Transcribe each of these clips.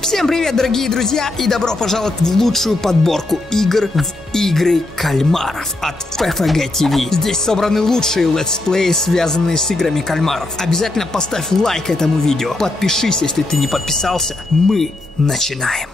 Всем привет, дорогие друзья, и добро пожаловать в лучшую подборку игр в игры кальмаров от PFG TV. Здесь собраны лучшие летсплеи, связанные с играми кальмаров. Обязательно поставь лайк этому видео, подпишись, если ты не подписался. Мы начинаем.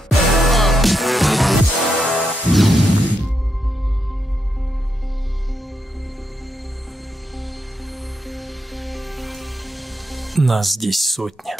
Нас здесь сотня.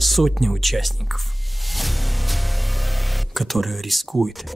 Сотни участников, которые рискуют.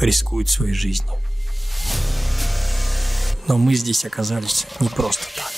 Рискуют своей жизнью. Но мы здесь оказались не просто так.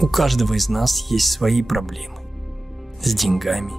У каждого из нас есть свои проблемы. С деньгами,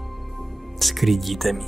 с кредитами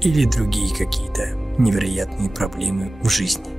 или другие какие-то невероятные проблемы в жизни.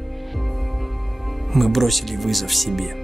Мы бросили вызов себе.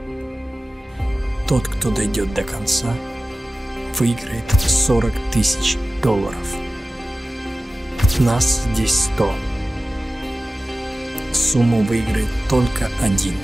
Тот, кто дойдет до конца, выиграет 40 тысяч долларов. Нас здесь 100. Сумму выиграет только один.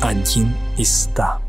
Один из ста.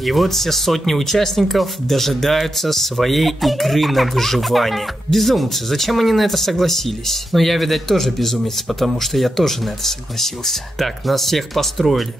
И вот все сотни участников дожидаются своей игры на выживание. Безумцы, зачем они на это согласились? Но я, видать, тоже безумец, потому что я тоже на это согласился. Так, нас всех построили.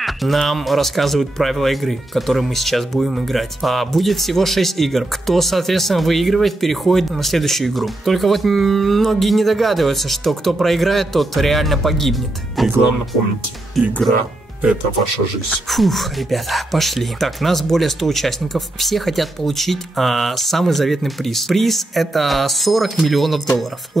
Нам рассказывают правила игры, в которые мы сейчас будем играть. А будет всего 6 игр. Кто, соответственно, выигрывает, переходит на следующую игру. Только вот многие не догадываются, что кто проиграет, тот реально погибнет. И главное помните, игра это ваша жизнь. Фух, ребята, пошли. Так, нас более 100 участников. Все хотят получить а, самый заветный приз. Приз это 40 миллионов долларов. У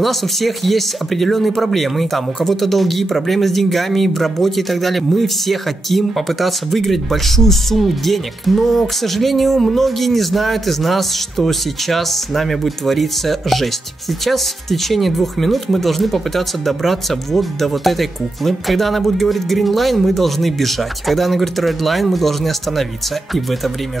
нас у всех есть определенные проблемы. Там у кого-то долги, проблемы с деньгами, в работе и так далее. Мы все хотим попытаться выиграть большую сумму денег. Но, к сожалению, многие не знают из нас, что сейчас с нами будет твориться жесть. Сейчас в течение двух минут мы должны попытаться добраться вот до вот этой куклы. Когда она будет говорить Green Line, мы должны бежать. Когда она говорит Red Line, мы должны остановиться и в это время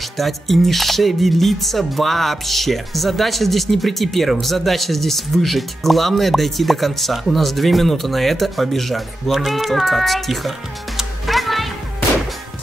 ждать и не шевелиться вообще. Задача здесь не прийти первым, задача здесь выжить. Главное дойти до конца. У нас две минуты на это, побежали. Главное не толкаться, тихо.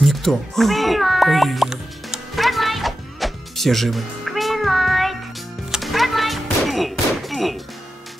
Никто. Ой-ой-ой. Все живы.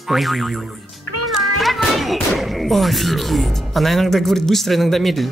Ой-ой-ой. Офигеть. Она иногда говорит быстро, иногда медленно.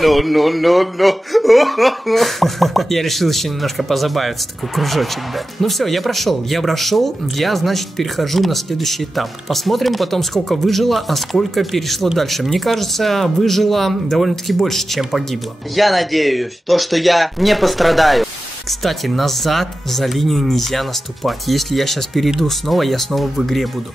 No, no, no, no. Я решил еще немножко позабавиться, такой кружочек дать. Ну все, я прошел. Я прошел, я, значит, перехожу на следующий этап. Посмотрим потом, сколько выжило, а сколько перешло дальше. Мне кажется, выжило довольно-таки больше, чем погибло. Я надеюсь, то, что я не пострадаю. Кстати, назад за линию нельзя наступать. Если я сейчас перейду снова, я снова в игре буду.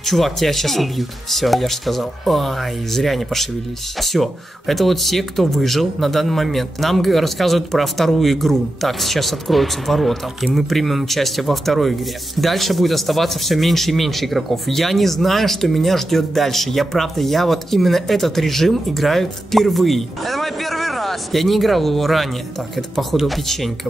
Чувак, тебя сейчас убьют. Все, я же сказал. Ай, зря они пошевелились. Все, это вот все, кто выжил на данный момент. Нам рассказывают про вторую игру. Так, сейчас откроются ворота, и мы примем участие во второй игре. Дальше будет оставаться все меньше и меньше игроков. Я не знаю, что меня ждет дальше. Я правда, я вот именно этот режим играю впервые. Это мой первый раз. Я не играл его ранее. Так, это походу печенька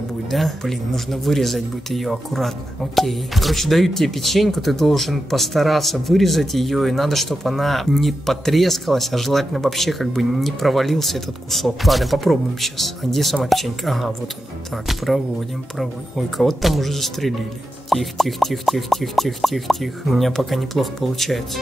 будет, да? Блин, нужно вырезать будет ее аккуратно. Окей. Короче, дают тебе печеньку, ты должен постараться вырезать ее, и надо, чтобы она не потрескалась, а желательно вообще как бы не провалился этот кусок. Ладно, попробуем сейчас. А где сама печенька? Ага, вот она. Так, проводим, проводим. Ой, кого-то там уже застрелили. Тихо, тихо, тихо, тихо, тихо, тихо, тихо, тихо. У меня пока неплохо получается.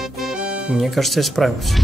Мне кажется, я справился.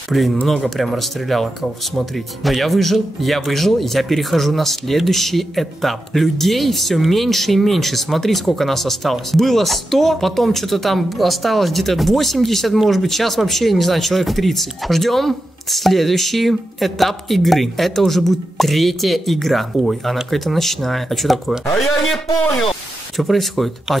Блин, много прям расстреляла кого, смотрите. Но я выжил, я выжил, я перехожу на следующий этап. Людей все меньше и меньше. Смотри, сколько нас осталось. Было 100, потом что-то там осталось где-то 80, может быть. Сейчас вообще, не знаю, человек 30. Ждем следующий этап игры. Это уже будет третья игра. Ой, она какая-то ночная. А что такое? А я не понял. Что происходит? А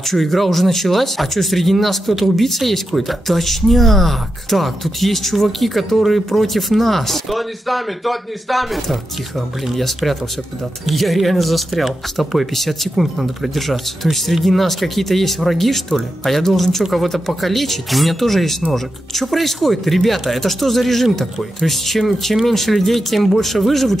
что, игра уже началась? А что, среди нас кто-то убийца есть какой-то? Точняк. Так, тут есть чуваки, которые против нас. Тот не с нами, тот не с нами. Так, тихо, блин, я спрятался куда-то. Я реально застрял. Стопой, 50 секунд надо продержаться. То есть среди нас какие-то есть враги, что ли? А я должен что, кого-то покалечить? У меня тоже есть ножик. Что происходит, ребята? Это что за режим такой? То есть чем, чем меньше людей, тем больше выживут,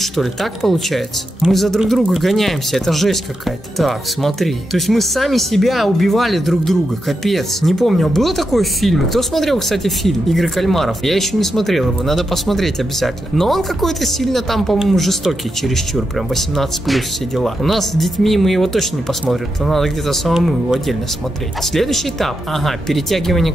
что ли? Так получается? Мы за друг друга гоняемся, это жесть какая-то. Так, смотри. То есть мы сами себя убивали друг друга, капец. Не помню, а было такое в фильме? Кто смотрел, кстати, фильм «Игры кальмаров»? Я еще не смотрел его, надо посмотреть обязательно. Но он какой-то сильно там, по-моему, жестокий чересчур, прям 18 плюс все дела. У нас с детьми мы его точно не посмотрим, то надо где-то самому его отдельно смотреть. Следующий этап, ага, перетягивание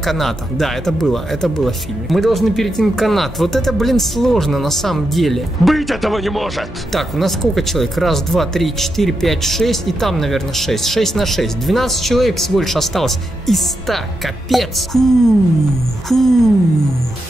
каната. Да, это было, это было в фильме. Мы должны перетянуть канат. Вот это, блин, сложно на самом деле. Быть этого не может! Так, у нас сколько человек? Раз, два, три, четыре, пять, шесть. И там, наверное, шесть. Шесть на шесть. 12 человек всего лишь осталось. Из 100. Капец. Фу, фу.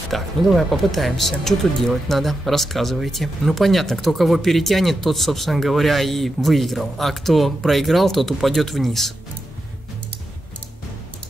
Так, ну давай попытаемся. Что тут делать надо? Рассказывайте. Ну понятно, кто кого перетянет, тот, собственно говоря, и выиграл. А кто проиграл, тот упадет вниз.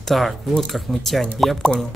Так, вот как мы тянем. Я понял.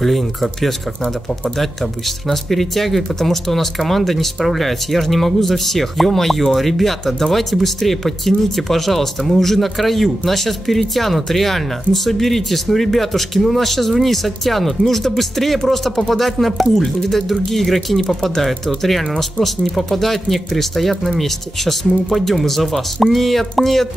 Блин, капец, как надо попадать-то быстро. Нас перетягивает, потому что у нас команда не справляется. Я же не могу за всех. Ё-моё, ребята, давайте быстрее подтяните, пожалуйста. Мы уже на краю. Нас сейчас перетянут, реально. Ну соберитесь, ну ребятушки, ну нас сейчас вниз оттянут. Нужно быстрее просто попадать на пуль. Видать, другие игроки не попадают. Вот реально, у нас просто не попадают, некоторые стоят на месте. Сейчас мы упадем из-за вас. Нет, нет,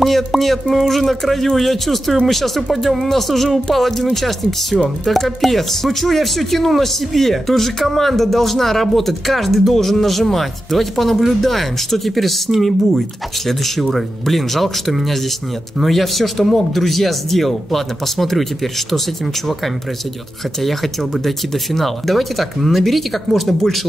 нет, нет, мы уже на краю. Я чувствую, мы сейчас упадем. У нас уже упал один участник. Все, да капец. Ну что я все тяну на себе? Тут же команда должна работать, каждый должен нажимать. Давайте понаблюдаем, что теперь с ними будет. Следующий уровень. Блин, жалко, что меня здесь нет. Но я все, что мог, друзья, сделал. Ладно, посмотрю теперь, что с этими чуваками произойдет. Хотя я хотел бы дойти до финала. Давайте так, наберите как можно больше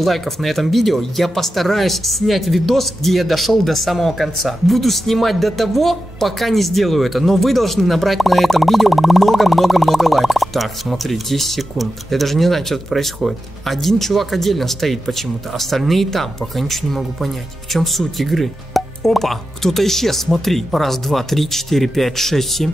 лайков на этом видео. Я постараюсь снять видос, где я дошел до самого конца. Буду снимать до того, пока не сделаю это. Но вы должны набрать на этом видео много-много-много лайков. Так, смотри, 10 секунд. Я даже не знаю, что тут происходит. Один чувак отдельно стоит почему-то, остальные там. Пока ничего не могу понять. В чем суть игры? Опа, кто-то исчез, смотри. Раз, два, три, четыре, пять, шесть, семь.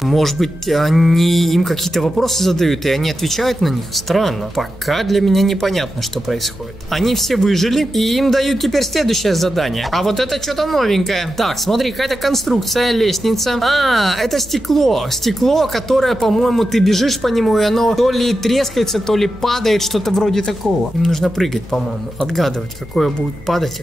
Может быть, они им какие-то вопросы задают, и они отвечают на них? Странно. Пока для меня непонятно, что происходит. Они все выжили, и им дают теперь следующее задание. А вот это что-то новенькое. Так, смотри, какая-то конструкция, лестница. А, это стекло. Стекло, которое, по-моему, ты бежишь по нему, и оно то ли трескается, то ли падает, что-то вроде такого. Им нужно прыгать, по-моему, отгадывать, какое будет падать, а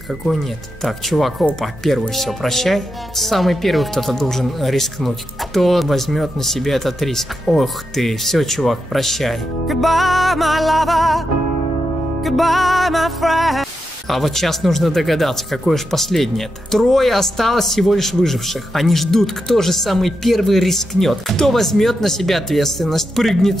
какое нет. Так, чувак, опа, первый, все, прощай. Самый первый кто-то должен рискнуть. Кто возьмет возьмет на себя этот риск. Ох ты, все, чувак, прощай. Goodbye, my lover. Goodbye, my friend. А вот сейчас нужно догадаться, какое же последнее это. Трое осталось всего лишь выживших. Они ждут, кто же самый первый рискнет. Кто возьмет на себя ответственность, прыгнет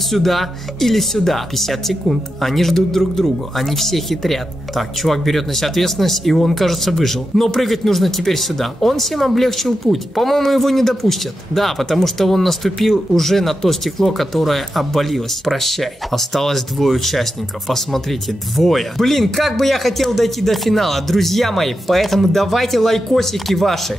сюда или сюда. 50 секунд. Они ждут друг другу. Они все хитрят. Так, чувак берет на себя ответственность, и он, кажется, выжил. Но прыгать нужно теперь сюда. Он всем облегчил путь. По-моему, его не допустят. Да, потому что он наступил уже на то стекло, которое обвалилось. Прощай. Осталось двое участников. Посмотрите, двое. Блин, как бы я хотел дойти до финала, друзья мои. Поэтому давайте лайкосики ваши.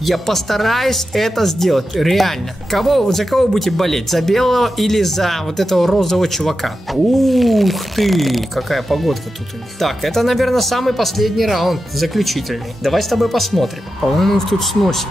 Я постараюсь это сделать. Реально. Кого, за кого будете болеть? За белого или за вот этого розового чувака? Ух ты, какая погодка тут у них. Так, это, наверное, самый последний раунд, заключительный. Давай с тобой посмотрим. По-моему, их тут сносит.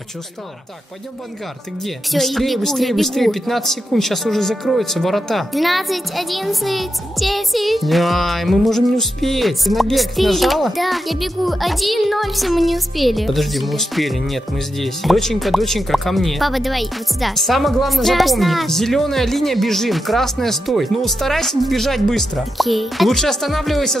А что стало? Так, пойдем в ангар. Ты где? Всё, я быстрее, бегу, быстрее, я быстрее. бегу. 15 секунд. Сейчас уже закроются ворота. 12, 11, 10. Ай, мы можем не успеть. Ты на бег нажала? Да, я бегу. 1, 0, все, мы не успели. Подожди, мы успели. Нет, мы здесь. Доченька, доченька, ко мне. Папа, давай, вот сюда. Самое главное Страшно. запомни. Зеленая линия бежим, красная стой. Ну старайся бежать быстро. Окей. Лучше останавливайся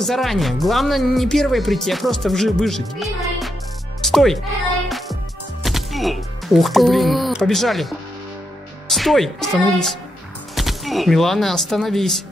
заранее. Главное не первой прийти, а просто вжи- выжить. Стой! Ух ты, блин. Побежали. Стой! Остановись. Милана, остановись.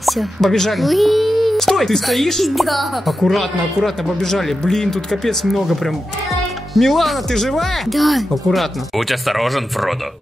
Все. Побежали. Уи. Стой! Ты стоишь? Да. Аккуратно, аккуратно побежали. Блин, тут капец много прям. Милана, ты живая? Да. Аккуратно. Будь осторожен, Фродо.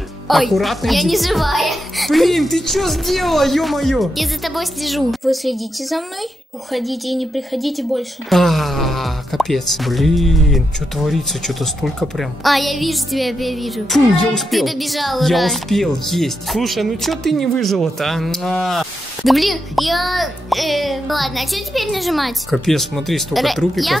Ой, Аккуратно я иди. не живая. Блин, ты что сделала, ё-моё? Я за тобой слежу. Вы следите за мной? Уходите и не приходите больше. А, капец. Блин, что творится? Что-то столько прям. А, я вижу тебя, я вижу. Фу, я успел. Ты добежал, Я ура. успел есть. Слушай, ну что ты не выжила-то? а? А. Да блин, я... э, ладно, а что теперь нажимать? Капец, смотри, столько Ра- трупиков. Я,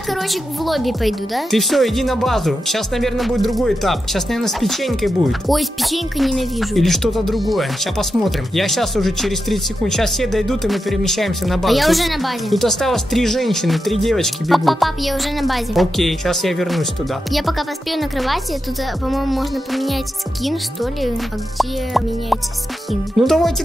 короче, в лобби пойду, да? Ты все, иди на базу. Сейчас, наверное, будет другой этап. Сейчас, наверное, с печенькой будет. Ой, с печенькой ненавижу. Или что-то другое. Сейчас посмотрим. Я сейчас уже через 30 секунд. Сейчас все дойдут, и мы перемещаемся на А базу. я Тут- уже на базе. Тут осталось три женщины, три девочки бегут. пап, пап, я уже на базе. Окей, сейчас я вернусь туда. Я пока поспею на кровати, тут, э, по-моему, можно поменять скин, что ли? А где менять скин? Ну давайте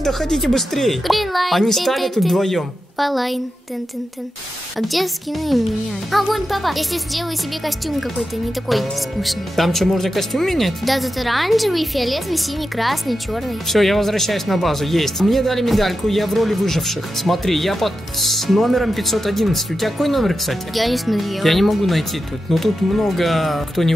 доходите быстрее. Green Они стали тут вдвоем. Полайн. Тын -тын -тын. А где скины менять? А, вон, папа, если сделаю себе костюм какой-то не такой скучный. Там что, можно костюм менять? Да, тут оранжевый, фиолетовый, синий, красный, черный. Все, я возвращаюсь на базу. Есть. Мне дали медальку, я в роли выживших. Смотри, я под с номером 511. У тебя какой номер, кстати? Я не смотрела. Я не могу найти тут, но тут много кто не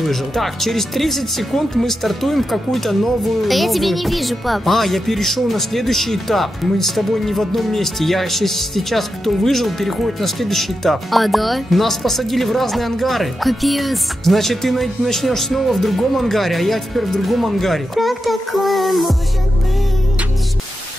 выжил. Так, через 30 секунд мы стартуем в какую-то новую... А я новую- тебя не вижу, пап. А, я перешел на следующий этап. Мы с тобой не в одном месте. Я щас- сейчас, кто выжил, переходит на следующий этап. А, да? Нас посадили в разные ангары. Капец. Значит, ты на- начнешь снова в другом ангаре, а я теперь в другом ангаре.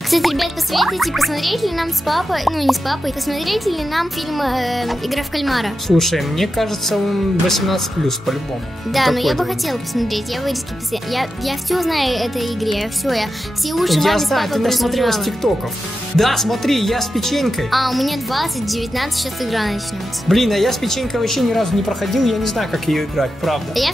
Кстати, ребят, посоветуйте, посмотреть ли нам с папой, ну не с папой, посмотреть ли нам фильм э, «Игра в кальмара». Слушай, мне кажется, он 18 плюс по-любому. Да, но Такой я бы хотела посмотреть, я вырезки посмотрела. Я, я все знаю этой игре, я все, я все уши Я маме знаю, ты насмотрелась тиктоков. Да, смотри, я с печенькой. А, у меня 20, 19, сейчас игра начнется. Блин, а я с печенькой вообще ни разу не проходил, я не знаю, как ее играть, правда. А я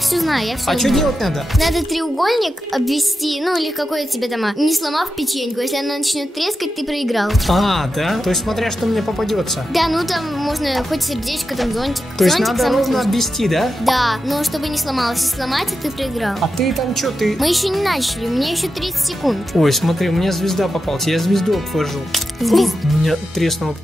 все знаю, я все А что делать надо? Надо треугольник обвести, ну или какой тебе там, а, не сломав печеньку. Если она начнет трескать, ты проиграл. А, да? То есть смотря, что мне попадется. Да, ну там можно хоть сердечко, там зонтик. То есть Зонтик надо ровно сложный. обвести, да? Да, но чтобы не сломалось. Если сломать, ты проиграл. А ты там что, ты... Мы еще не начали, у меня еще 30 секунд. Ой, смотри, у меня звезда попалась, я звезду обвожу. Звезд- У меня треснула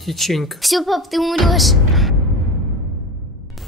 печенька. Все, пап, ты умрешь.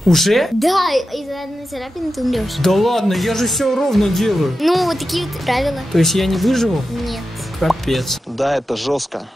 Уже? Да, из-за одной царапины ты умрешь. Да ладно, я же все ровно делаю. Ну, вот такие вот правила. То есть я не выживу? Нет. Капец. Да, это жестко.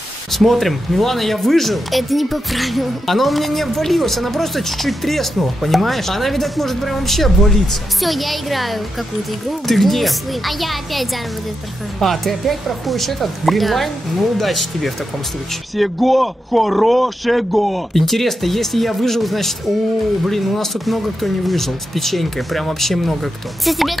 Смотрим. Милана, я выжил. Это не по правилам. Она у меня не обвалилась, она просто чуть-чуть треснула, понимаешь? Она, видать, может прям вообще обвалиться. Все, я играю в какую-то игру. Ты где? Буслы. А я опять заново вот это прохожу. А, ты опять проходишь этот гринлайн? Ну, удачи тебе в таком случае. Всего хорошего. Интересно, если я выжил, значит... О, блин, у нас тут много кто не выжил. С печенькой, прям вообще много кто. Кстати, ребят,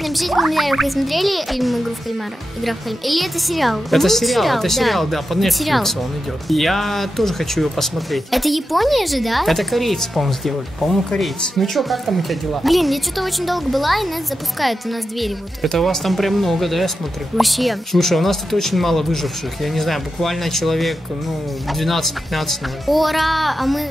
напишите в комментариях, вы смотрели фильм «Игру в кальмара»? Игра в кальмара. Или это сериал? Это Ну, сериал, это сериал, да, под Это Netflix сериал. он идет. Я тоже хочу его посмотреть. Это Япония же, да? Это корейцы, по-моему, сделали. По-моему, корейцы. Ну чё, как там у тебя дела? Блин, я что-то очень долго была, и нас запускают, у нас двери вот. Это у вас там прям много, да, я смотрю? Вообще. Слушай, у нас тут очень мало выживших. Я не знаю, буквально человек, ну, 12-15, наверное. Ура! А мы,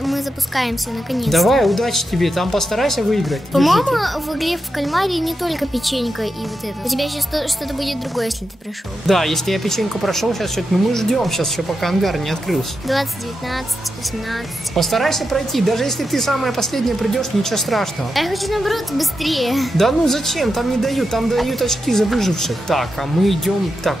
мы запускаемся, наконец-то. Давай, удачи тебе, там постарайся выиграть. По-моему, в игре в кальмаре не только печенька и вот это. У тебя сейчас что-то будет другое, если ты прошел. Да, если я печеньку прошел, сейчас что-то... Ну, мы ждем сейчас еще, пока ангар не открылся. 20, 19, 18. Постарайся пройти, даже если ты самая последняя придешь, ничего страшного. А я хочу наоборот быстрее. Да ну зачем? Там не дают, там дают очки за выживших. Так, а мы идем... Так,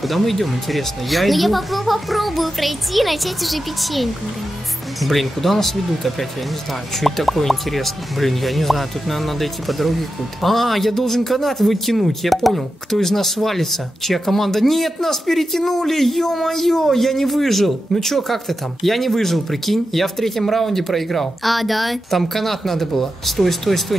куда мы идем, интересно? Я Но иду... Ну, я попро- попробую пройти и начать уже печеньку наконец-то. Блин, куда нас ведут опять? Я не знаю. Что это такое интересно? Блин, я не знаю. Тут наверное, надо идти по дороге какой-то. А, я должен канат вытянуть. Я понял. Кто из нас свалится? Чья команда? Нет, нас перетянули. Ё-моё, я не выжил. Ну чё, как ты там? Я не выжил, прикинь. Я в третьем раунде проиграл. А, да. Там канат надо было. Стой, стой, стой,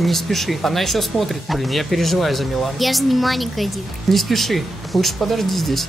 не спеши. Она еще смотрит. Блин, я переживаю за Милану. Я же не маленькая один. Не спеши. Лучше подожди здесь.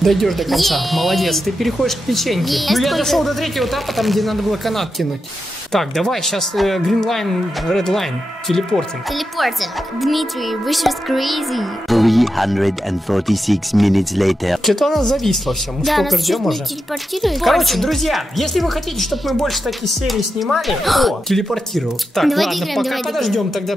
Дойдешь до конца. Ей! Молодец, ты переходишь к печеньке. Ей, ну, я дошел до третьего этапа, там, где надо было канат тянуть. Так, давай, сейчас э, Green Line, Red Line, телепортинг. Телепортер. Дмитрий, wishes crazy. 346 minutes later. Что-то у нас зависло все, мы Да, сколько нас ждем уже. телепортируют. Короче, друзья, если вы хотите, чтобы мы больше таких серий снимали, о, телепортировал. Так, Давай ладно, доиграем, пока давай подождем, тогда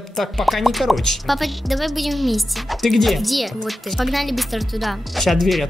так пока не короче. Папа, давай будем вместе. Ты где? Где? Вот ты. Погнали быстро туда. Сейчас дверь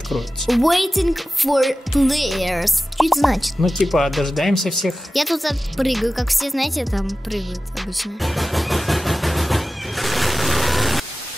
откроется. Waiting for players. Что это значит? Ну, типа, дождаемся всех. Я тут прыгаю, как все, знаете, там прыгают обычно.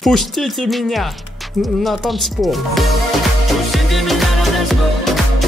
Пустите меня на танцпол.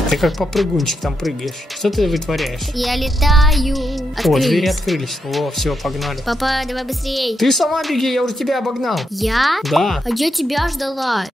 Ты как попрыгунчик там прыгаешь. Что ты вытворяешь? Я летаю. О, Открылись. двери открылись. О, все, погнали. Папа, давай быстрее. Ты сама беги, я уже тебя обогнал. Я? Да. А я тебя ждала.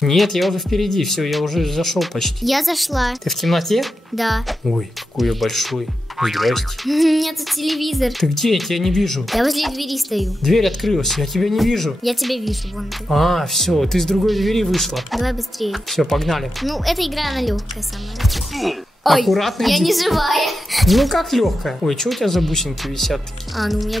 Нет, я уже впереди, все, я уже зашел почти. Я зашла. Ты в темноте? Да. Ой, какой я большой. Здрасте. У меня тут телевизор. Ты где? Я тебя не вижу. Я возле двери стою. Дверь открылась, я тебя не вижу. Я тебя вижу, вон ты. А, все, ты с другой двери вышла. Давай быстрее. Все, погнали. Ну, эта игра, она легкая самая. Ой, Аккуратно я иди. не живая. Ну как легкая? Ой, что у тебя за бусинки висят? такие? А, ну у меня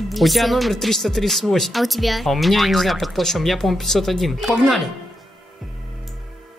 бусы. У тебя номер 338. А у тебя? А у меня, я не знаю, под плащом. Я, по-моему, 501. Погнали.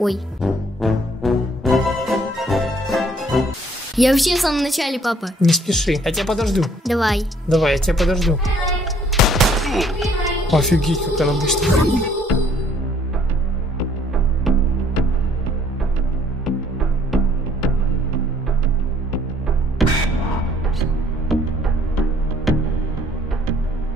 Ой. Я вообще в самом начале, папа. Не спеши. Я тебя подожду. Давай. Давай, я тебя подожду. Офигеть, как она быстро.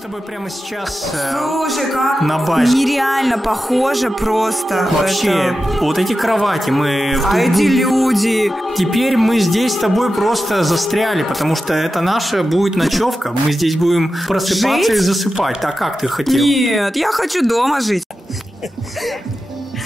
Тобой прямо сейчас... э, Слушай, как На базе. нереально похоже просто. Вообще, Это- вот эти кровати мы... А эти люди... Теперь мы здесь с тобой просто застряли, потому что это наша будет ночевка. Мы здесь будем просыпаться Жить? и засыпать. Так как ты хотел? Нет, я хочу дома жить.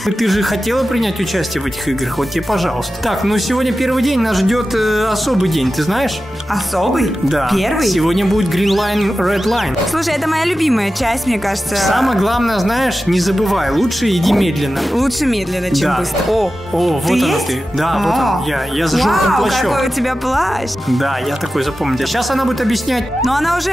Ты же хотела принять участие в этих играх, вот тебе, пожалуйста. Так, ну сегодня первый день, нас ждет э, особый день, ты знаешь? Особый? Да. Первый? Сегодня будет Green Line, Red Line. Слушай, это моя любимая часть, мне кажется. Самое главное, знаешь, не забывай, лучше иди медленно. Лучше медленно, чем Да. быстро. О, О, вот она есть? ты. Да, вот О. он, я. Я за желтым плащом. какой у тебя плащ. Да, я такой запомнил. Сейчас она будет объяснять. Но она уже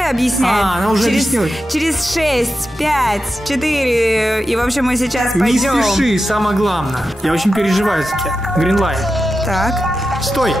объясняет. А, она уже через, объяснила. Через 6, 5, 4. И, в общем, мы сейчас Не пойдем. спеши, самое главное. Я очень переживаю за тебя. Line. Так. Стой,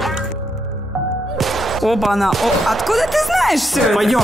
Оба она. О, откуда ты знаешь все пойдем.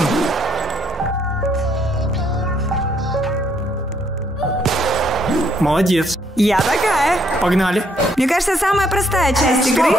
Молодец. Я такая. Погнали. Мне кажется, самая простая часть игры.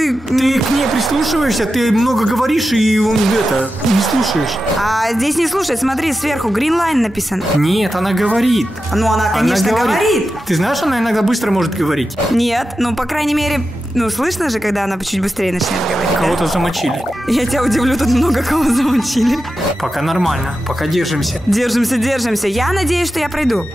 Ты... Ты к ней прислушиваешься, ты много говоришь и он это не слушаешь. А здесь не слушай, смотри, сверху Green Line написан. Нет, она говорит. Ну, она, конечно, она говорит. Ты знаешь, она иногда быстро может говорить. Нет, ну, по крайней мере, ну, слышно же, когда она чуть быстрее начинает говорить. да? Кого-то замочили. Я тебя удивлю, тут много кого замучили. Пока нормально, пока держимся. Держимся, держимся. Я надеюсь, что я пройду.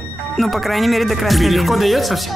Ну, по крайней мере, до красной Тебе линии. легко дается все?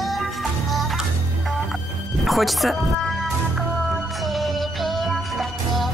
Хочется...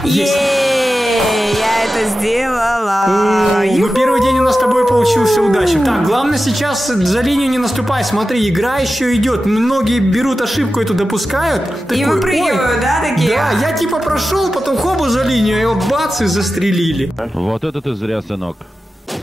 Есть. Я это сделала. Ну, первый день у нас с тобой получился удачным. Так, главное сейчас за линию не наступай. Смотри, игра еще идет. Многие берут ошибку эту, допускают. И выпрыгивают, «Ой, да, такие? Да, я типа прошел, потом хоба за линию, а его бац и застрелили. Вот это ты зря, сынок.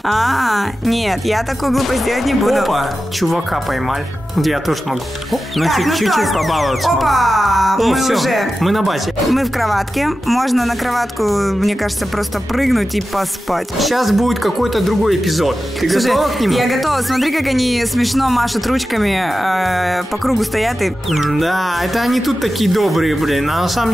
А, нет, я такую глупость сделать не буду. Опа, чувака поймали. Я тоже могу. О, ну, Так, чуть- ну чуть-чуть побаловаться могу. Опа! О, мы всё, уже... мы на базе. Мы в кроватке. Можно на кроватку, мне кажется, просто прыгнуть и поспать. Сейчас будет какой-то другой эпизод. Ты Слушай, готова к нему? я готова. Смотри, как они смешно машут ручками, э, по кругу стоят и... Да, это они тут такие добрые, блин. А на самом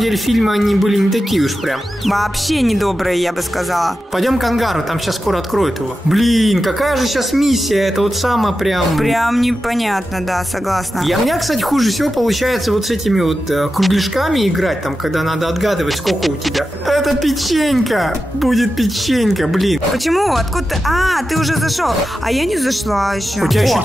деле фильмы они были не такие уж прям. Вообще недобрые, я бы сказала. Пойдем к ангару, там сейчас скоро откроют его. Блин, какая же сейчас миссия? Это вот самое прям... Прям непонятно, да, согласна. Я, у меня, кстати, хуже всего получается вот с этими вот э, кругляшками играть, там, когда надо отгадывать, сколько у тебя. Это печенька! Будет печенька, блин. Почему? Откуда ты? А, ты уже зашел. А я не зашла еще. У тебя О, еще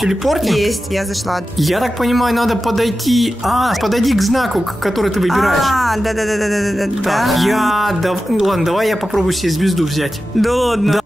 телепортинг? Есть, я зашла. Я так понимаю, надо подойти... А, подойди к знаку, который ты выбираешь. А, да, да, да, да, да, да, Так, да. я... дав- ну Ладно, давай я попробую себе звезду взять. Да ладно.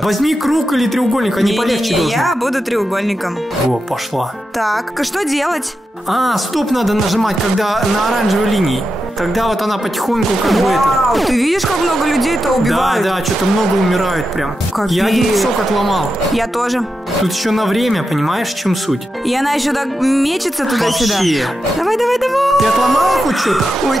Возьми круг или треугольник, они полегче Не-не-не, должны. я буду треугольником. О, пошла. Так, а что делать? А, стоп надо нажимать, когда на оранжевой линии. Тогда вот она потихоньку как бы это... Вау, ты видишь, как много людей-то Да, убивают? да, что-то много умирают прям. Капец. Я один кусок отломал. Я тоже. Тут еще на время, понимаешь, в чем суть? И она еще так мечется туда-сюда. Вообще. Давай, давай, давай. Ты отломала хоть что-то? Ой,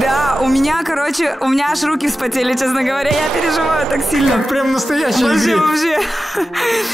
да, у меня, короче, у меня аж руки вспотели, честно говоря. Я переживаю так сильно. Как прям настоящий Вообще, игре. вообще.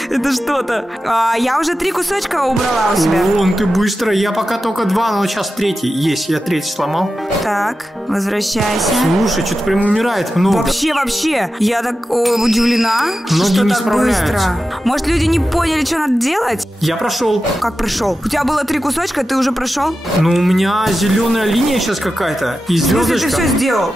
Это что-то. А, я уже три кусочка убрала у себя. Вон ты быстро. Я пока только два, но сейчас третий. Есть, я третий сломал. Так, возвращайся. Слушай, что-то прям умирает много. Вообще, вообще, я так о, удивлена, Многие что так быстро. Может, люди не поняли, что надо делать? Я прошел. Как прошел? У тебя было три кусочка, ты уже прошел? Ну, у меня зеленая линия сейчас какая-то. И В смысле, ты звездочка. все сделал?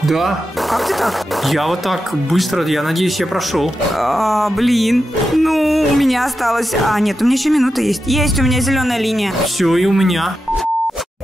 Да. Как ты так? Я вот так быстро, я надеюсь, я прошел. А, блин. Ну, у меня осталось... А, нет, у меня еще минута есть. Есть у меня зеленая линия. Все, и у меня.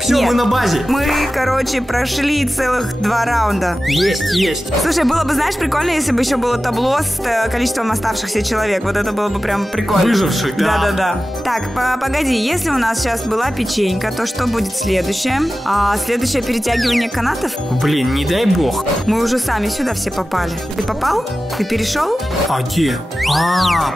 Все, Нет. мы на базе. Мы, короче, прошли целых два раунда. Есть, есть. Слушай, было бы, знаешь, прикольно, если бы еще было табло с э, количеством оставшихся человек. Вот это было бы прям прикольно. Выживших, да. Да-да-да. Так, по- погоди, если у нас сейчас была печенька, то что будет следующее? А, следующее перетягивание канатов? Блин, не дай бог. Мы уже сами сюда все попали. Ты попал? Ты перешел? А где? А,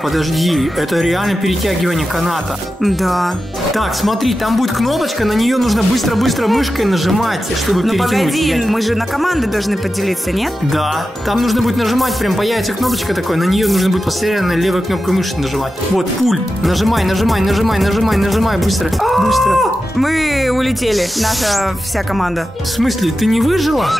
подожди, это реально перетягивание каната. Да. Так, смотри, там будет кнопочка, на нее нужно быстро-быстро мышкой нажимать, чтобы Ну перетянуть. погоди, мы же на команды должны поделиться, нет? Да, там нужно будет нажимать, прям появится кнопочка такой, на нее нужно будет постоянно левой кнопкой мыши нажимать. Вот, пуль, нажимай, нажимай, нажимай, нажимай, нажимай, быстро, быстро. Мы улетели, наша вся команда. В смысле, ты не выжила?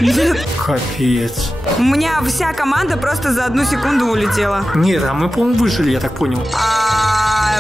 Капец. У меня вся команда просто за одну секунду улетела. Нет, а мы, по-моему, выжили, я так понял. А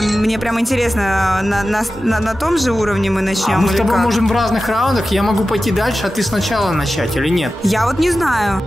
мне прям интересно, на, на, на- на том же уровне мы начнем А мы с тобой как? можем в разных раундах, я могу пойти дальше, а ты сначала начать или нет? Я вот не знаю.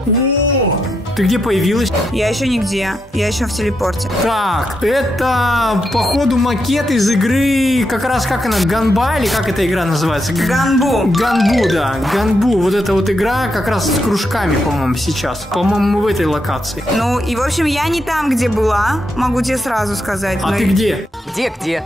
Ты где появилась? Я еще нигде. Я еще в телепорте. Так, это, походу, макет из игры, как раз как она, Ганба или как эта игра называется? Ганбу. Ганбу, да, Ганбу. Вот эта вот игра как раз с кружками, по-моему, сейчас. По-моему, мы в этой локации. Ну, и, в общем, я не там, где была. Могу тебе сразу сказать. А но- ты где? Где-где?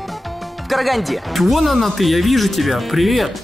В Караганде. Вон она ты, я вижу тебя. Привет.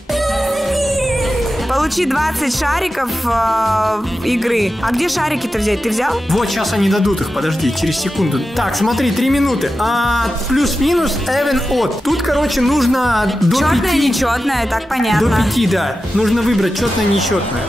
Получи 20 шариков э, игры. А где шарики-то взять? Ты взял? Вот сейчас они дадут их, подожди, через секунду. Так, смотри, три минуты. А плюс-минус even от. Тут, короче, нужно до Четное, нечетное, так До понятно. пяти, да. Нужно выбрать четное, нечетное.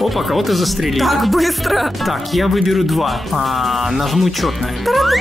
Опа, кого-то застрелили. Так быстро. Так, я выберу два. А, нажму четное.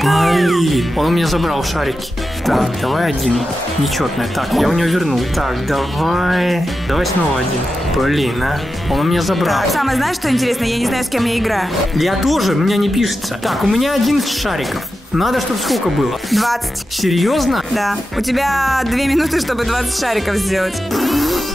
Блин, он у меня забрал шарики. Так, давай один. Нечетное. Так, я у него вернул. Так, давай. Давай снова один. Блин, а. Он у меня забрал. Так, самое знаешь, что интересно? Я не знаю, с кем я играю. Я тоже, у меня не пишется. Так, у меня один шариков. Надо, чтобы сколько было? 20. Серьезно? Да. У тебя 2 минуты, чтобы 20 шариков сделать.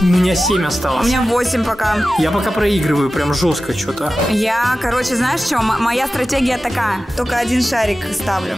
У меня 7 У осталось. меня 8 пока. Я пока проигрываю прям жестко что-то. Я, короче, знаешь что? Моя стратегия такая. Только один шарик ставлю.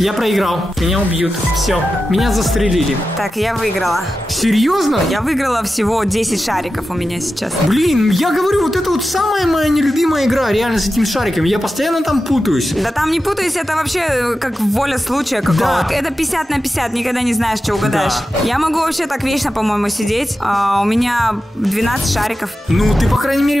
Я проиграл. Меня убьют. Все. Меня застрелили. Так, я выиграла. Серьезно? Я выиграла всего 10 шариков у меня сейчас. Блин, я говорю, вот это вот самая моя нелюбимая игра, реально с этим шариком. Я постоянно там путаюсь. Да там не путаюсь, это вообще э, как воля случая какого-то. Да. Это 50 на 50, никогда не знаешь, что угадаешь. Я могу вообще так вечно, по-моему, сидеть. А, у меня 12 шариков. Ну, ты, по крайней мере,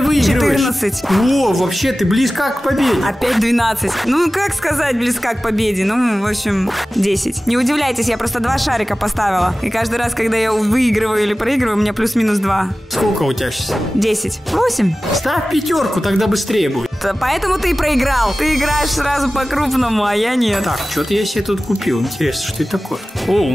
выигрываешь. 14. О, вообще, ты близка к победе. Опять 12. Ну, как сказать, близка к победе? Ну, общем, 10. Не удивляйтесь, я просто два шарика поставила. И каждый раз, когда я выигрываю или проигрываю, у меня плюс-минус 2. Сколько у тебя сейчас? 10. 8. Ставь пятерку, тогда быстрее будет. Поэтому ты и проиграл. Ты играешь сразу по-крупному, а я нет. Так, что-то я себе тут купил. Интересно, что это такое? О, у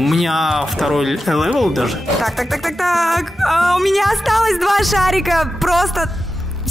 меня второй л- level даже. Так, так, так, так, так. А, у меня осталось два шарика. Просто...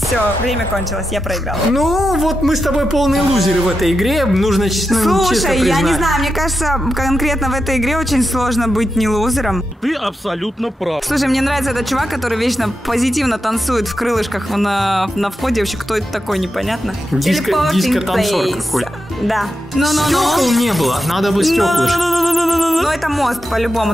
Все, время кончилось, я проиграл. Ну, вот мы с тобой полные лузеры в этой игре. Нужно честно, честно Слушай, я не знаю, мне кажется, конкретно в этой игре очень сложно быть не лузером. Ты абсолютно прав. Слушай, мне нравится этот чувак, который вечно позитивно танцует в крылышках на, на входе. Вообще, кто это такой, непонятно. Диско- диско-танцор какой-то. Да. Ну-ну-ну. Стекол не было, надо бы стеклышко. Ну, это мост, по-любому.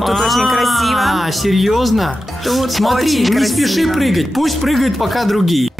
Тут очень красиво. А, серьезно? Тут Смотри, очень не красиво. спеши прыгать, пусть прыгают пока другие.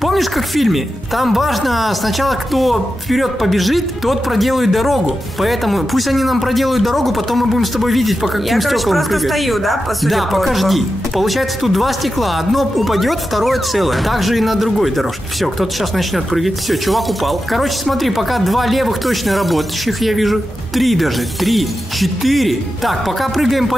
Помнишь, как в фильме? Там важно сначала, кто вперед побежит, тот проделает дорогу. Поэтому пусть они нам проделают дорогу, потом мы будем с тобой видеть, по каким Я, короче, стеклам просто прыгать. стою, да, по судя Да, по- пока жди. Получается, тут два стекла. Одно упадет, второе целое. Так же и на другой дорожке. Все, кто-то сейчас начнет прыгать. Все, чувак упал. Короче, смотри, пока два левых точно работающих я вижу. Три даже. Три, четыре. Так, пока прыгаем по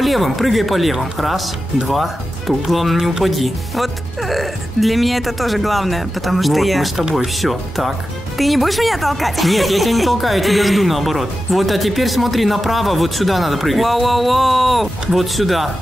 левым. Прыгай по левым. Раз, два. Тут главное не упади. Вот э, для меня это тоже главное, потому что вот, я... мы с тобой. Все, так. Ты не будешь меня толкать? Нет, я тебя не толкаю, я тебя жду наоборот. Вот, а теперь смотри направо, вот сюда надо прыгать. Воу-воу-воу. Вот сюда.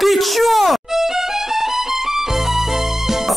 Ты чё?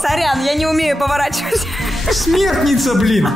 Сорян, я не умею поворачивать. Смертница, блин!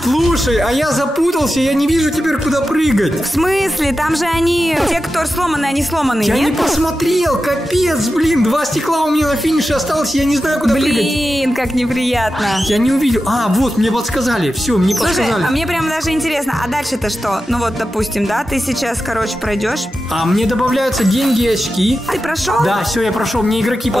Слушай, а я запутался, я не вижу теперь, куда прыгать. В смысле? Там же они... Те, кто сломаны, они сломаны, Я не нет? посмотрел, капец, блин, два стекла у меня на финише осталось, я не знаю, куда прыгать. Блин, как неприятно. Я не увидел. А, вот, мне подсказали, все, мне Слушай, подсказали. а мне прям даже интересно, а дальше-то что? Ну вот, допустим, да, ты сейчас, короче, пройдешь. А мне добавляются деньги и очки. Ты прошел? Да, все, я прошел, мне игроки Окей.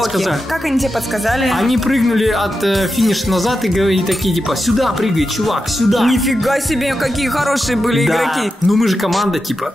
подсказали. Как они тебе подсказали? Они прыгнули от э, финиша назад и говорили такие, типа, сюда прыгай, чувак, сюда. Нифига себе, какие хорошие были Да. игроки. Ну мы же команда, типа.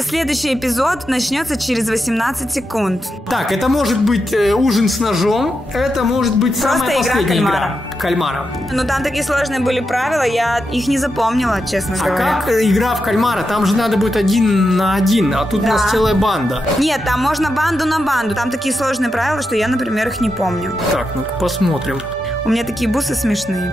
Следующий эпизод начнется через 18 секунд. Так, это может быть э, ужин с ножом, это может быть Просто самая игра последняя кальмара. игра. Кальмара. Но там такие сложные были правила, я их не запомнила, честно А говоря. как э, игра в кальмара? Там же надо будет один на один, а тут у Да. нас целая банда. Нет, там можно банду на банду. Там такие сложные правила, что я, например, их не помню. Так, ну посмотрим. У меня такие бусы смешные.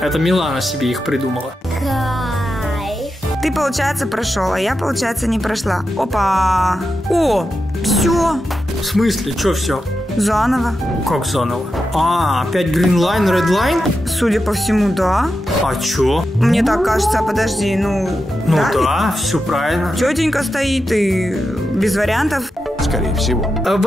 Это Милана себе их придумала. Кайф. Ты, получается, прошел, а я, получается, не прошла. Опа! О, все, В смысле? Че все? заново. Как заново? А, опять Green Line, Red Line? Судя по всему, да. А чё? Мне так кажется, подожди, ну... Ну да, все правильно. Тетенька стоит и без вариантов. Скорее всего. А В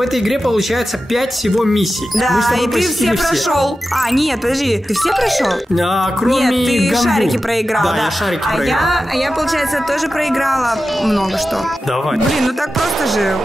этой игре получается 5 всего миссий. Да, и ты посетили все прошел. А, нет, подожди, ты все прошел? А, кроме Нет, ты Ганбу. шарики проиграл, Да, да. я шарики а проиграл. Я, а я, получается, тоже проиграла много что. Давай. Блин, ну так просто же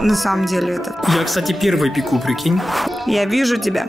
на самом деле это. Я, кстати, первый пеку, прикинь. Я вижу тебя.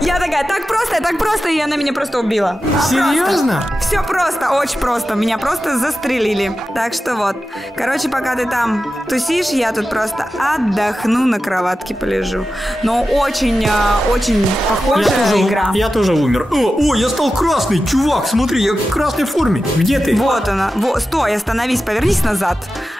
Я такая, так просто, так просто, и она меня просто убила. Серьезно? Все просто, очень просто. Меня просто застрелили. Так что вот. Короче, пока ты там тусишь, я тут просто отдохну, на кроватке полежу. Но очень, а, очень похожая тоже, игра. я тоже умер. О, о, я стал красный, чувак, смотри, я в красной форме. Где ты? Вот она. Во, стой, остановись, повернись назад.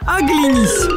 Оглянись.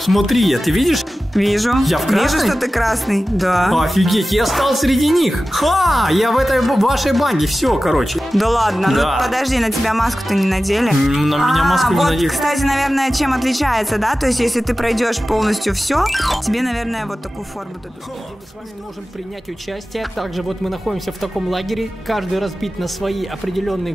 Смотри, я, ты видишь? Вижу. Я в Вижу, красной? что ты красный. Да. Офигеть, я стал среди них. Ха, я в этой вашей банде. Все, короче. Да ладно, Да. ну подожди, на тебя маску-то не надели. На меня А, маску не вот, надели. кстати, наверное, чем отличается, да? То есть, если ты пройдешь полностью все, тебе, наверное, вот такую форму дадут. Мы с вами можем принять участие. Также вот мы находимся в таком лагере. Каждый разбит на свои определенные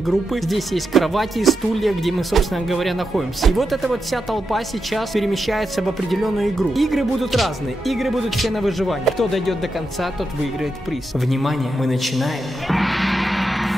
группы. Здесь есть кровати, стулья, где мы, собственно говоря, находимся. И вот эта вот вся толпа сейчас перемещается в определенную игру. Игры будут разные. Игры будут все на выживание. Кто дойдет до конца, тот выиграет приз. Внимание, мы начинаем.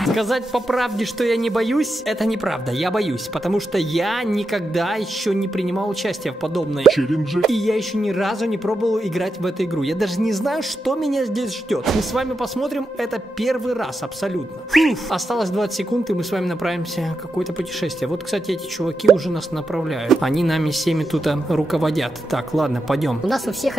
Сказать по правде, что я не боюсь, это неправда. Я боюсь, потому что я никогда еще не принимал участие в подобной челлендже. И я еще ни разу не пробовал играть в эту игру. Я даже не знаю, что меня здесь ждет. Мы с вами посмотрим это первый раз абсолютно. Фуф. Осталось 20 секунд, и мы с вами направимся в какое-то путешествие. Вот, кстати, эти чуваки уже нас направляют. Они нами всеми тут а, руководят. Так, ладно, пойдем. У нас у всех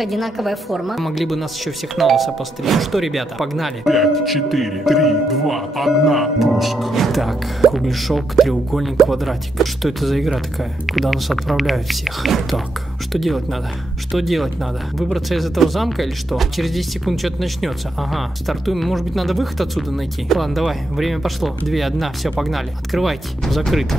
одинаковая форма. Могли бы нас еще всех на лосо пострелить. Ну что, ребята, погнали. 5, 4, 3, 2, 1. А, пушка. Так, кругляшок, треугольник, квадратик. Что это за игра такая? Куда нас отправляют всех? Так, что делать надо? Что делать надо? Выбраться из этого замка или что? Через 10 секунд что-то начнется. Ага, стартуем. Может быть, надо выход отсюда найти? Ладно, давай, время пошло. Две, одна, все, погнали. Открывайте. Закрыто.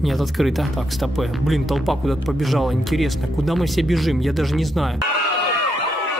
Нет, открыто. Так, стопы. Блин, толпа куда-то побежала. Интересно, куда мы все бежим? Я даже не знаю.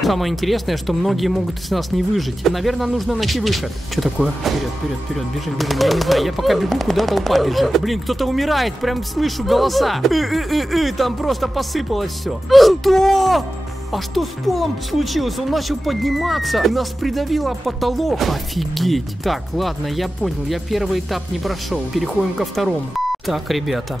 Самое интересное, что многие могут из нас не выжить. Наверное, нужно найти выход. Что такое? Вперед, вперед, вперед, бежим, бежим. Я не знаю, я пока бегу, куда толпа бежит. Блин, кто-то умирает, прям слышу голоса. И-и-и-и, там просто посыпалось все. Что? А что с полом случилось? Он начал подниматься, и нас придавило потолок. Офигеть. Так, ладно, я понял, я первый этап не прошел. Переходим ко второму. Так, ребята,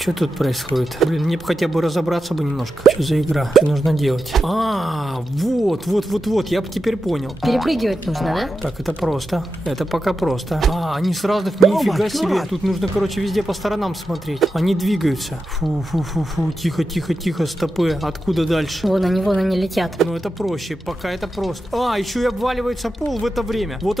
что тут происходит? Блин, мне бы хотя бы разобраться бы немножко. Что за игра? Что нужно делать? А, вот, вот, вот, вот, я бы теперь понял. Перепрыгивать нужно, да? Так, это просто. Это пока просто. А, они с разных, нифига себе. Тут нужно, короче, везде по сторонам смотреть. Они двигаются. Фу, фу, фу, фу, тихо, тихо, тихо, стопы. Откуда дальше? Вон они, вон они летят. Ну, это проще, пока это просто. А, еще и обваливается пол в это время. Вот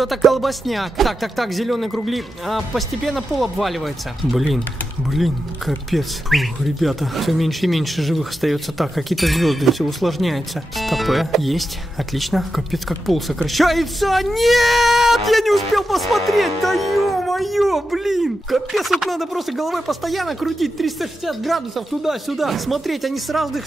это колбасняк. Так, так, так, зеленые кругли. А, постепенно пол обваливается. Блин, блин, капец. Фу, ребята, все меньше и меньше живых остается. Так, какие-то звезды, все усложняется. Стопы, есть, отлично. Капец, как пол сокращается. Нет, я не успел посмотреть. Да ё-моё, блин. Капец, вот надо просто головой постоянно крутить 360 градусов туда-сюда. Смотреть, они с разных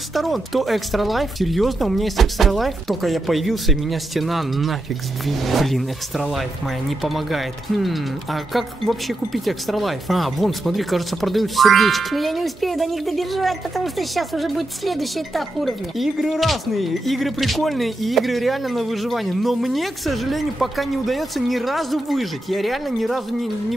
сторон. Кто экстра лайф? Серьезно, у меня есть экстра лайф? Только я появился, и меня стена нафиг сдвинула. Блин, экстра лайф моя не помогает. Хм, а как вообще купить экстра лайф? А, вон, смотри, кажется, продаются сердечки. Но я не успею до них добежать, потому что сейчас уже будет следующий этап уровня. Игры разные, игры прикольные и игры реально на выживание. Но мне, к сожалению, пока не удается ни разу выжить. Я реально ни разу не, не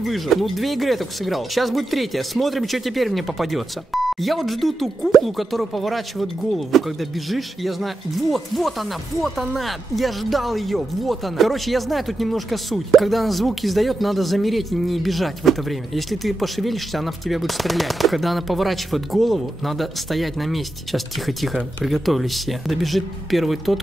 выжил. Ну, две игры я только сыграл. Сейчас будет третья. Смотрим, что теперь мне попадется. Я вот жду ту куклу, которая поворачивает голову, когда бежишь. Я знаю, вот, вот она, вот она. Я ждал ее, вот она. Короче, я знаю тут немножко суть. Когда она звуки издает, надо замереть и не бежать в это время. Если ты пошевелишься, она в тебя будет стрелять. Когда она поворачивает голову, надо стоять на месте. Сейчас тихо-тихо, приготовились все. Добежит первый тот,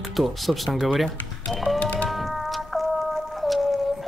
кто, собственно говоря...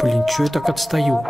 Блин, что я так отстаю?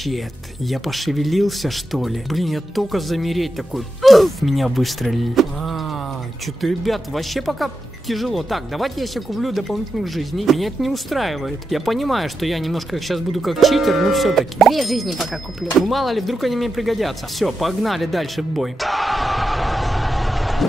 Щет, я пошевелился что ли? Блин, я только замереть такой, пуф, меня выстрелили. А, что-то, ребят, вообще пока тяжело. Так, давайте я себе куплю дополнительных жизней. Меня это не устраивает. Я понимаю, что я немножко сейчас буду как читер, но все-таки. Две жизни пока куплю. Ну мало ли, вдруг они мне пригодятся. Все, погнали дальше в бой.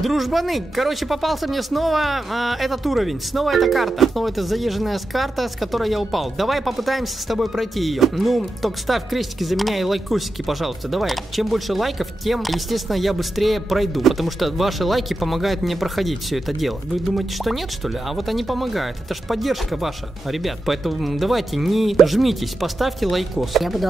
Дружбаны, короче, попался мне снова а, этот уровень, снова эта карта, снова эта заезженная карта, с которой я упал. Давай попытаемся с тобой пройти ее. Ну, только ставь крестики за меня и лайкосики, пожалуйста. Давай, чем больше лайков, тем, естественно, я быстрее пройду, потому что ваши лайки помогают мне проходить все это дело. Вы думаете, что нет, что ли? А вот они помогают. Это же поддержка ваша, ребят. Поэтому давайте, не жмитесь, поставьте лайкос. Я буду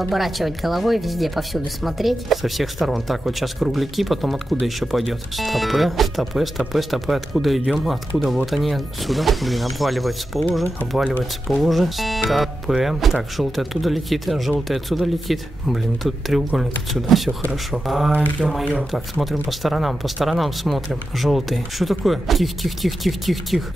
оборачивать головой везде, повсюду смотреть. Со всех сторон. Так, вот сейчас кругляки, потом откуда еще пойдет? Стопы, стопы, стопы, стопы. Откуда идем? Откуда? Вот они отсюда. Блин, обваливается пол уже. Обваливается пол уже. Стопы. Так, желтый оттуда летит, желтый отсюда летит. Блин, тут треугольник отсюда. Все хорошо. Ай, ё-моё. Так, смотрим по сторонам, по сторонам смотрим. Желтый. Что такое? Тихо, тихо, тихо, тихо, тихо, тихо.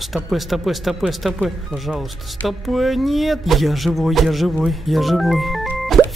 Стопы, стопы, стопы, стопы. Пожалуйста, стопы. Нет. Я живой, я живой, я живой.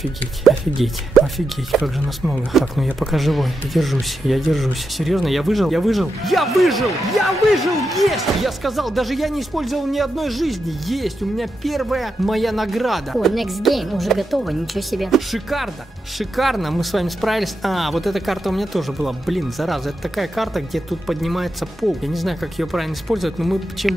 Офигеть, офигеть, офигеть, как же нас много. Так, ну я пока живой, я держусь, я держусь. Серьезно, я выжил, я выжил. Я выжил, я выжил, есть! Я сказал, даже я не использовал ни одной жизни. Есть, у меня первая моя награда. О, next game уже готово, ничего себе. Шикарно, шикарно, мы с вами справились. А, вот эта карта у меня тоже была. Блин, зараза, это такая карта, где тут поднимается пол. Я не знаю, как ее правильно использовать, но мы чем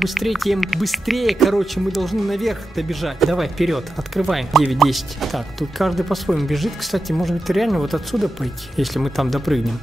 быстрее, тем быстрее, короче, мы должны наверх добежать. Давай, вперед, открываем. 9-10. Так, тут каждый по-своему бежит. Кстати, может быть, реально вот отсюда пойти, если мы там допрыгнем.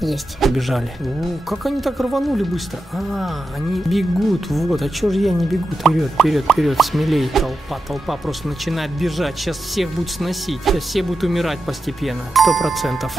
Есть. Побежали. О, как они так рванули быстро? А, они бегут. Вот, а чё же я не бегу? Вперед, вперед, вперед, смелей. Толпа, толпа просто начинает бежать. Сейчас всех будет сносить. Сейчас все будут умирать постепенно. Сто процентов.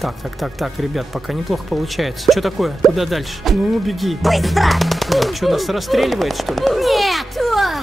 Так, так, так, так, ребят, пока неплохо получается. Что такое? Куда дальше? Ну, беги. Быстро! Что, нас расстреливает, что ли? Нет!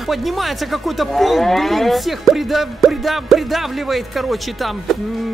Поднимается какой-то пол, блин, всех прида, прида, придавливает, короче, там,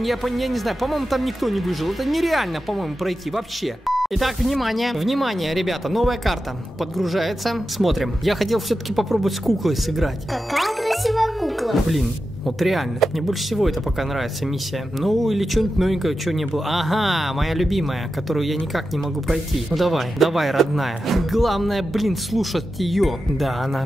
я, я не знаю, по-моему, там никто не выжил. Это нереально, по-моему, пройти вообще. Итак, внимание, внимание, ребята, новая карта подгружается. Смотрим. Я хотел все-таки попробовать с куклой сыграть. Какая красивая кукла. Блин, вот реально. Мне больше всего это пока нравится миссия. Ну, или что-нибудь новенькое, что не было. Ага, моя любимая, которую я никак не могу пройти. Ну давай, давай, родная. Главное, блин, слушать ее. Да, она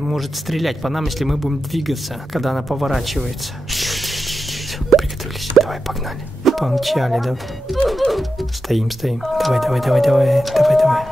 может стрелять по нам, если мы будем двигаться, когда она поворачивается. Приготовились. Давай, погнали. Помчали, да. Стоим, стоим. Давай, давай, давай, давай, давай, давай.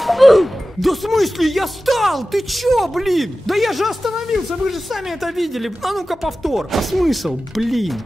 Да в смысле, я стал? Ты чё, блин? Да я же остановился, вы же сами это видели. А ну-ка повтор. А смысл, блин?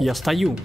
Я стою.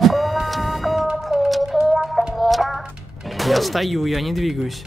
Я стою, я не двигаюсь.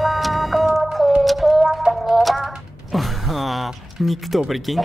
Никто, прикинь.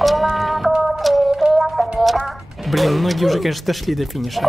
Блин, многие уже, конечно, дошли до финиша.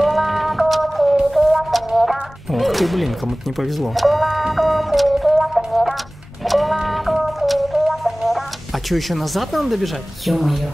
Ох ты, блин, кому-то не повезло. А что, еще назад надо добежать? Ё-моё.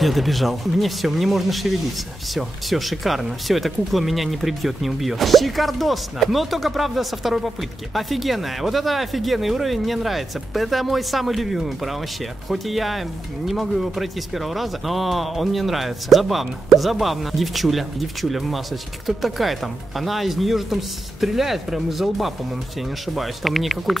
Я добежал. Мне все, мне можно шевелиться. Все, все, шикарно. Все, эта кукла меня не прибьет, не убьет. Шикардосно. Но только, правда, со второй попытки. Офигенная. Вот это офигенный уровень мне нравится. Это мой самый любимый прям вообще. Хоть и я не могу его пройти с первого раза, но он мне нравится. Забавно, забавно. Девчуля, девчуля в масочке. Кто такая там? Она из нее же там стреляет прям из лба, по-моему, если я не ошибаюсь. Там мне какой-то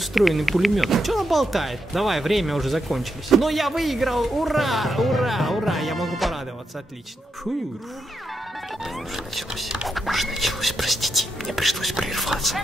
встроенный пулемет. Что она болтает? Давай, время уже закончилось. Но я выиграл! Ура! Ура! Ура! Я могу порадоваться, отлично. Фу. Уже началось. Уже началось, простите. Мне пришлось прерваться.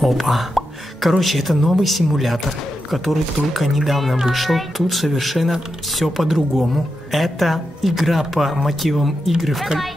Опа. Короче, это новый симулятор, который только недавно вышел. Тут совершенно все по-другому. Это игра по мотивам игры в кальмара.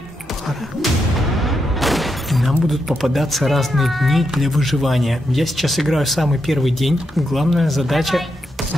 И нам будут попадаться разные дни для выживания. Я сейчас играю самый первый день. Главная задача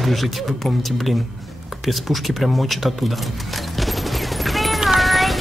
выжить. Вы помните, блин, спецпушки прям мочат оттуда.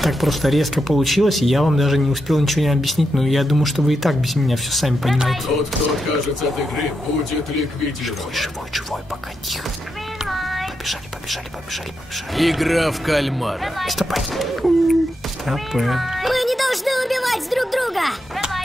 Так просто резко получилось, и я вам даже не успел ничего не объяснить, но я думаю, что вы и так без меня все сами понимаете. Тот, кто откажется от игры, будет ликвидирован. Живой, живой, живой, пока тихо. Побежали, побежали, побежали, побежали. Игра в кальмара. Стопай. Стопы. Мы не должны убивать друг друга.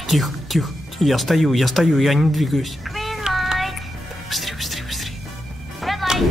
Тихо, тихо. Я стою, я стою, я не двигаюсь.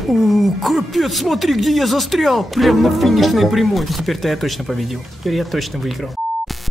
О, капец, смотри, где я застрял. Прям на финишной прямой. Теперь-то я точно победил. Теперь я точно выиграл.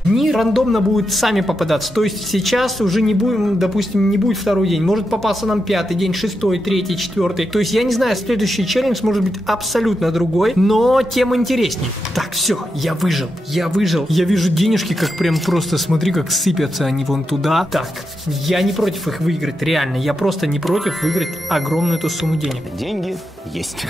Дни рандомно будут сами попадаться. То есть сейчас уже не будем, допустим, не будет второй день. Может попасться нам пятый день, шестой, третий, четвертый. То есть я не знаю, следующий челлендж может быть абсолютно другой, но тем интереснее. Так, все, я выжил, я выжил. Я вижу денежки, как прям просто, смотри, как сыпятся они вон туда. Так, я не против их выиграть, реально. Я просто не против выиграть огромную эту сумму денег. Деньги есть.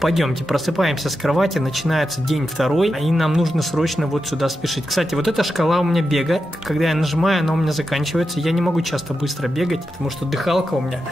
Пойдемте, просыпаемся с кровати, начинается день второй, и нам нужно срочно вот сюда спешить. Кстати, вот эта шкала у меня бега, когда я нажимаю, она у меня заканчивается. Я не могу часто быстро бегать, потому что дыхалка у меня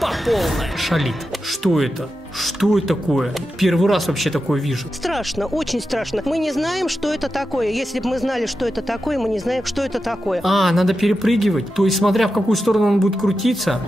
по полной шалит. Что это? Что это такое? Первый раз вообще такое вижу. Страшно, очень страшно. Мы не знаем, что это такое. Если бы мы знали, что это такое, мы не знаем, что это такое. А, надо перепрыгивать. То есть, смотря в какую сторону он будет крутиться.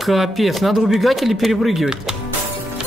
Капец, надо убегать или перепрыгивать?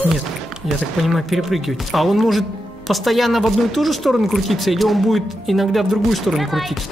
Нет, я так понимаю, перепрыгивать. А он может постоянно в одну и ту же сторону крутиться, или он будет иногда в другую сторону крутиться?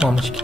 Мамочки.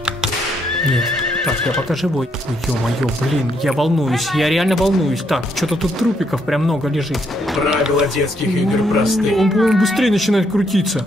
Нет. Так, я пока живой. Ой, ё-моё, блин, я волнуюсь, я реально волнуюсь. Так, что-то тут трупиков прям много лежит. Правила детских игр просты. Он, по-моему, быстрее начинает крутиться.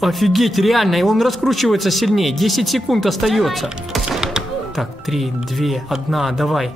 Офигеть, реально, и он раскручивается сильнее. 10 секунд остается. Так, 3, 2, 1, давай.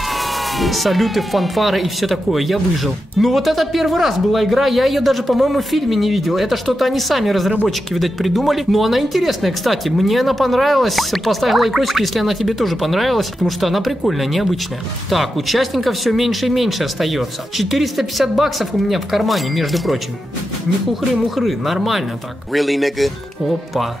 Салюты, фанфары и все такое, я выжил. Ну вот это первый раз была игра, я ее даже, по-моему, в фильме не видел. Это что-то они сами, разработчики, видать, придумали. Но она интересная, кстати, мне она понравилась. Поставь лайкосик, если она тебе тоже понравилась, потому что она прикольная, необычная. Так, участников все меньше и меньше остается. 450 баксов у меня в кармане, между прочим. Не хухры-мухры, нормально так. Really, nigga? Опа.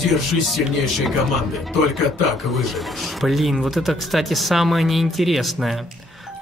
Держись сильнейшей команды. Только так выживешь. Блин, вот это, кстати, самое неинтересное.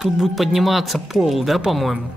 Тут будет подниматься пол, да, по-моему?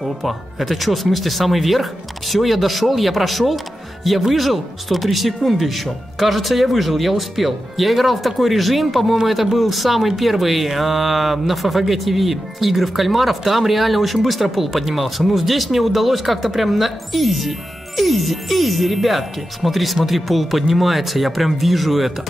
Опа, это что, в смысле самый верх? Все, я дошел, я прошел, я выжил 103 секунды еще. Кажется, я выжил, я успел. Я играл в такой режим, по-моему, это был самый первый э, на FFG TV игры в кальмаров. Там реально очень быстро пол поднимался. Ну, здесь мне удалось как-то прям на easy. Easy, easy, ребятки. Смотри, смотри, пол поднимается, я прям вижу это.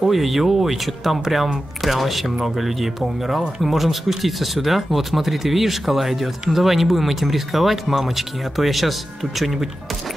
Ой-ой-ой, что-то там прям, прям вообще много людей поумирало. Мы можем спуститься сюда. Вот смотри, ты видишь, шкала идет. Ну давай не будем этим рисковать, мамочки, а то я сейчас тут что-нибудь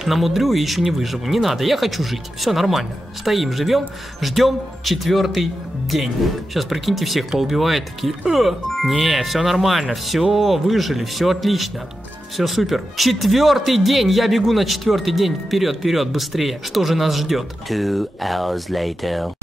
намудрю и еще не выживу. Не надо, я хочу жить. Все нормально. Стоим, живем, ждем четвертый день. Сейчас, прикиньте, всех поубивает такие. «Э!» Не, все нормально, все, выжили, все отлично. Все супер. Четвертый день. Я бегу на четвертый день. Вперед, вперед, быстрее. Что же нас ждет? Two hours later.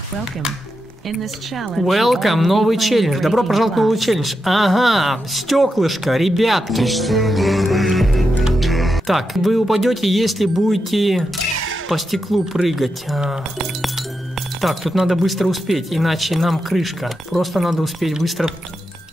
Welcome, новый челлендж. Добро пожаловать в новый челлендж. Ага, стеклышко, ребятки. Так, вы упадете, если будете по стеклу прыгать. А. Так, тут надо быстро успеть, иначе нам крышка. Просто надо успеть быстро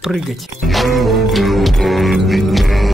прыгать.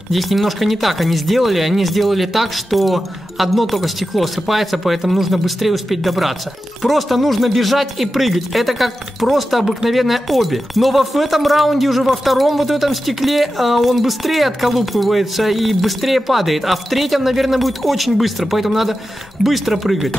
Здесь немножко не так они сделали. Они сделали так, что одно только стекло осыпается, поэтому нужно быстрее успеть добраться. Просто нужно бежать и прыгать. Это как просто обыкновенное обе. Но во, в этом раунде, уже во втором вот этом стекле, э, он быстрее отколупывается и быстрее падает. А в третьем, наверное, будет очень быстро, поэтому надо быстро прыгать.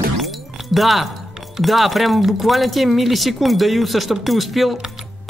Да, да, прям буквально те миллисекунд даются, чтобы ты успел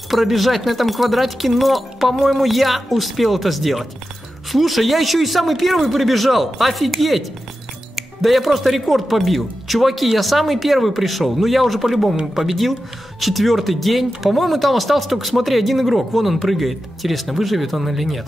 пробежать на этом квадратике, но, по-моему, я успел это сделать. Слушай, я еще и самый первый прибежал. Офигеть! Да я просто рекорд побил. Чуваки, я самый первый пришел. Ну, я уже по-любому победил. Четвертый день. По-моему, там остался только, смотри, один игрок. Вон он прыгает. Интересно, выживет он или нет?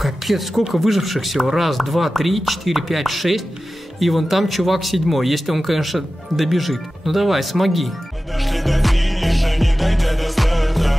Капец, сколько выживших всего. Раз, два, три, четыре, пять, шесть. И вон там чувак седьмой, если он, конечно, добежит. Ну давай, смоги.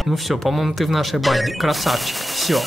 Ну все, по-моему, ты в нашей банде. Красавчик. Все.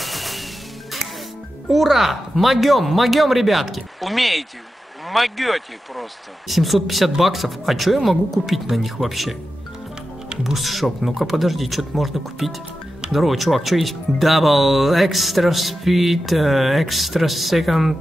Ура! Могем, могем, ребятки. Умеете, могете просто. 750 баксов. А что я могу купить на них вообще? Буст шоп. Ну-ка, подожди, что-то можно купить. Здорово, чувак, что есть? Double extra speed, uh, extra second,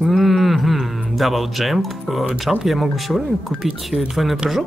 mm-hmm, double jump. Uh, jump я могу сегодня купить двойной прыжок?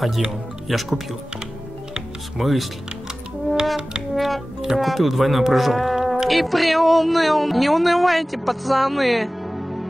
А где он? Я ж купил. В смысле? Я купил двойной прыжок. И приуныл. Не унывайте, пацаны.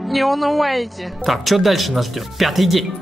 Не унывайте. Так, что дальше нас ждет? Пятый день.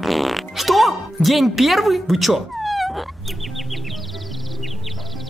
Что? День первый? Вы чё?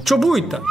Что будет-то?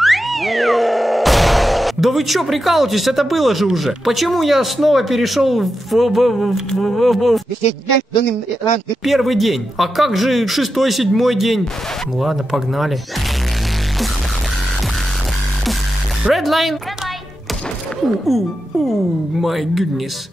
Да вы чё прикалываетесь? Это было же уже. Почему я снова перешел в, в, в, в, первый день? А как же шестой, седьмой день? Ну ладно, погнали. Red line. Ooh, my goodness.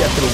Я труп.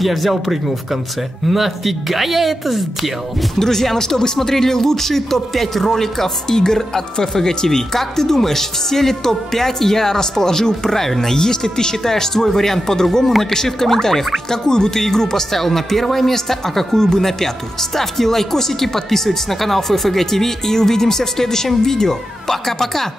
Я взял, прыгнул в конце. Нафига я это сделал? Друзья, ну что, вы смотрели лучшие топ-5 роликов игр от FFG TV. Как ты думаешь, все ли топ-5 я расположил правильно? Если ты считаешь свой вариант по-другому, напиши в комментариях, какую бы ты игру поставил на первое место, а какую бы на пятую. Ставьте лайкосики, подписывайтесь на канал FFG TV и увидимся в следующем видео. Пока-пока!